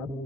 Iwasan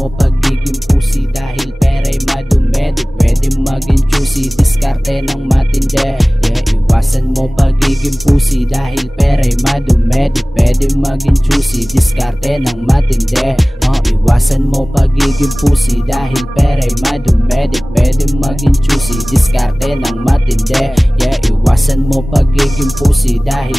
mo pagiging pusi dahil pera'y madumi. Di pwede maging juicy, diskarte ng matindi Yeah, iwasan mo pagiging pusi dahil pera'y madumi Di pwede maging juicy, diskarte ng matindi uh, Iwasan mo pagiging pusi dahil pera'y madumi Di pwede maging juicy, diskarte ng matindi Yeah, iwasan mo pagiging pusi dahil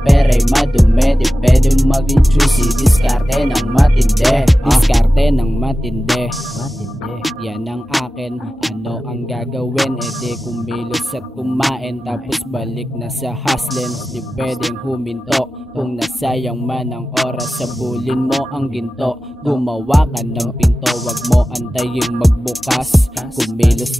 pera'y madumi Di pwede maging juicy, diskarte ng matindi Diskarte ng matindi Matindi Yan ang akin. Ano ang gagawin? E di kumilos at kumain. Tapos balik na sa hustling. Di pwedeng huminto. Kung nasayang man ang oras Sabulin mo ang ginto. Gumawa ka ng pinto. Wag mo antayin magbukas. Kumilos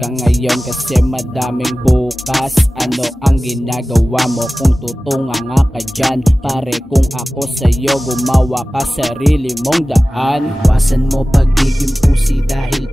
ka ngayon kasi madaming bukas. Ano ang ginagawa mo kung tutunga nga ka dyan? Pare kung ako sa'yo gumawa ka sarili mong daan. Iwasan mo pagiging pusi dahil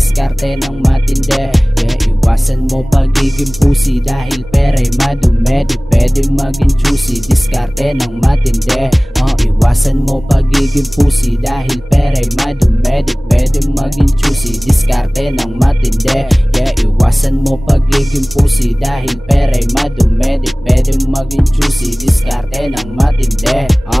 diskarte ng matindi Yeah, iwasan mo pagiging pusi dahil pera'y madumi Di pwede maging juicy, diskarte ng matindi uh, Iwasan mo pagiging pusi dahil pera'y madumi Di pwede maging juicy, diskarte ng matindi Yeah, iwasan mo pagiging pusi dahil pera'y madumi Di pwede maging juicy, diskarte ng matindi uh,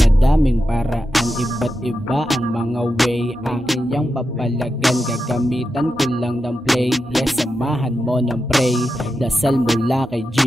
Madaming paraan, iba't iba ang mga way Akin yang papalagan, gagamitan ko lang ng play. Yes, samahan mo ng pray. Dasal mula kay G.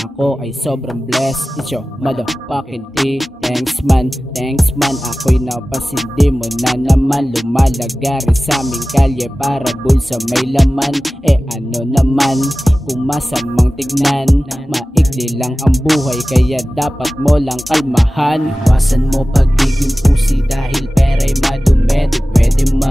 Ako ay sobrang blessed. It's your motherfucking T. Thanks man, thanks man. Ako'y napasindi mo na naman Lumalagari sa aming kalye Para bulsa may laman. Eh ano naman? Kung masamang tignan. Maikli lang ang buhay Kaya dapat mo lang kalmahan. Iwasan mo pagiging pusi Dahil pera'y madumi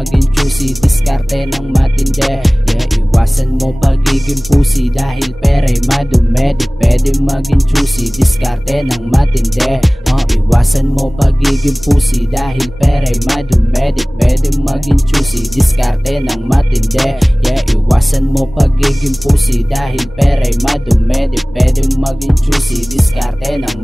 maging juicy. Diskarte ng matindi. Yeah, iwasan mo pagiging pusi Dahil pera'y madumi Di pwede maging juicy. Diskarte ng matindi. Uh, Iwasan mo pagiging pusi Dahil pera'y madumi Di pwede maging juicy. Diskarte ng matindi. Yeah, iwasan mo pagiging pusi Dahil pera'y madumi Di pwede maging juicy. Diskarte ng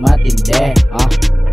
matindi. Ah